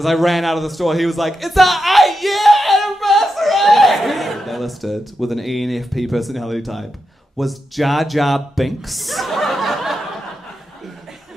As I ran out of the store, he was like, "It's our eight-year anniversary!" they listed with an ENFP personality type was Jar Jar Binks,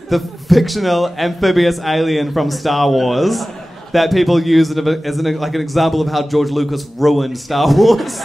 the fictional amphibious alien from Star Wars that people use as an, like an example of how George Lucas ruined Star Wars.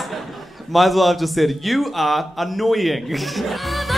Might as well have just said, "You are annoying."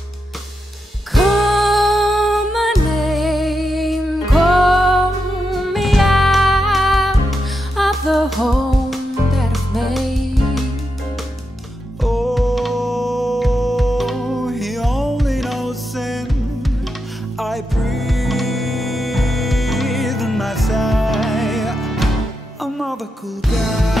cool guy.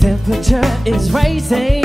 Temperature is rising.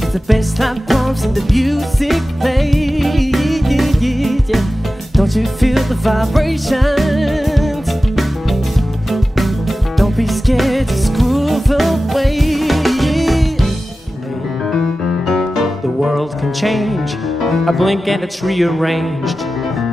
It's the bassline pumps and the music plays. Yeah and it's going to way. The world can change, a blink and it's rearranged.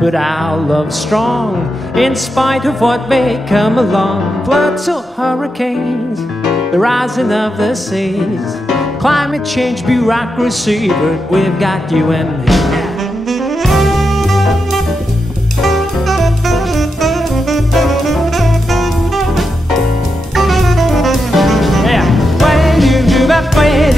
But our love's strong in spite of what may come along. Floods or hurricanes, the rising of the seas. climate change bureaucracy, but we've got you and me.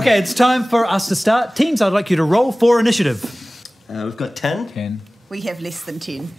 Okay, it's time for us to start. Teams, I'd like you to roll for initiative. Uh, we've got 10. 10. We have less than 10.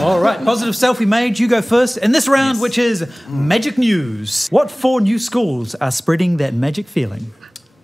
All right, positive selfie made. You go first in this round, which is magic news. What four new schools are spreading that magic feeling?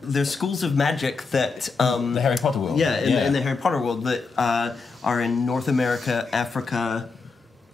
There's schools of magic that. Um, The Harry Potter world. Yeah, in, Yeah. in the Harry Potter world that uh, are in North America, Africa,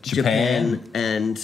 Japan. and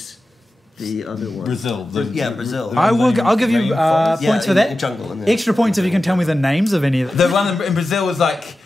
the other one. Brazil. The- yeah, Brazil. I will. I'll give you uh, Yeah, points for in- that. in jungle, in Extra points if you can tell me the names of any of them. The one in- in Brazil was like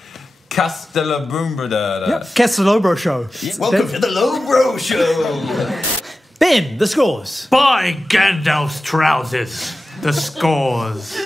Castelabumbrada. Yep. Castelobro show. Welcome to the Lowbro Show! Ben, the scores. By Gandalf's trousers, the scores.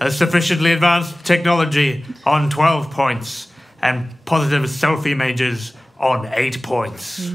A sufficiently advanced technology on 12 points, and positive selfie majors on 8 points.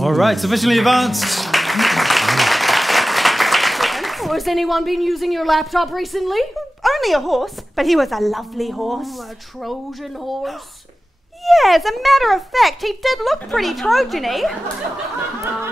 All right, sufficiently advanced. Anyone been using your laptop recently? Only a horse, but he was a lovely horse. Oh, a Trojan horse. Yeah, as a matter of fact, he did look pretty Trojany.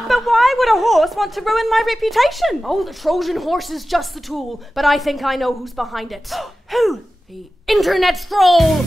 but why would a horse want to ruin my reputation? Oh, the Trojan horse is just the tool, but I think I know who's behind it. Who? The internet troll!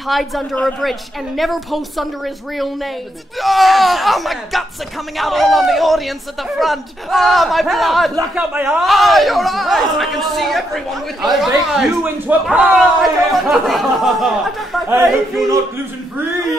hides under a bridge and never posts under his real name. Oh, oh my guts are coming out all on the audience at the front. Oh, my blood. lock out my ah, eyes. Oh, your eyes. I can see everyone with your I eyes. I make you into a pie. Oh, I don't want to I hope you're not gluten-free.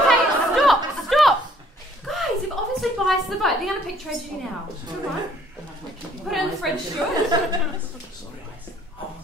okay, stop, stop. Guys, you've obviously biased the vote. They're going to pick tragedy now. Come on. Put the French shirt. Sorry, Oh,